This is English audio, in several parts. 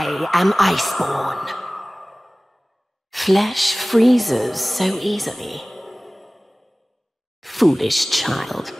I am Iceborn. Flesh freezes so easily. Foolish child.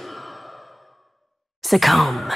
Succumb.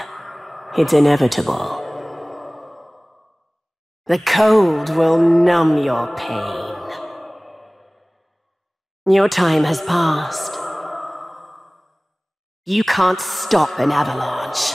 It's inevitable. The cold will numb your pain. Your time has passed. You can't stop an avalanche.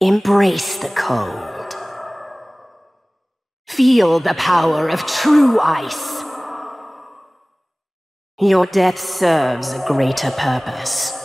Embrace the cold. Feel the power of true ice. Your death serves a greater purpose.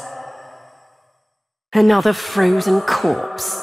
Another frozen corpse.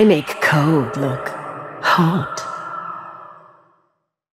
I make cold look hot.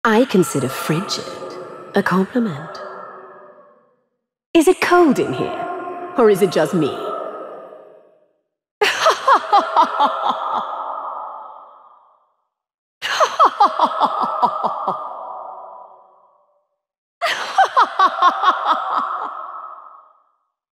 I consider frigid a compliment. Is it cold in here? Or is it just me?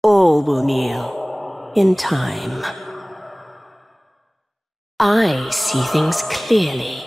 All will kneel in time. I see things clearly.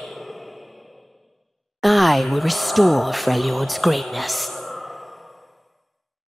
I will restore Freljord's greatness.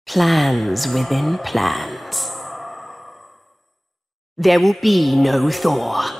Plans within plans. There will be no thaw.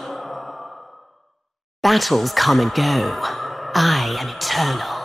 Battles come and go. I am eternal.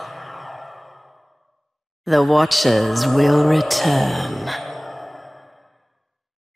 The Watchers will return.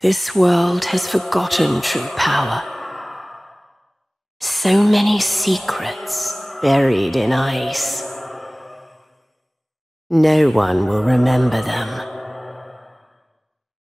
This world has forgotten true power. So many secrets buried in ice. No one will remember them.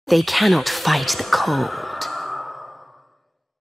They cannot fight the cold.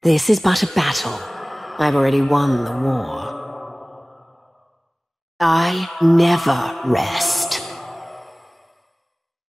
This is but a battle. I've already won the war. I never rest.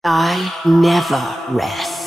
I never rest.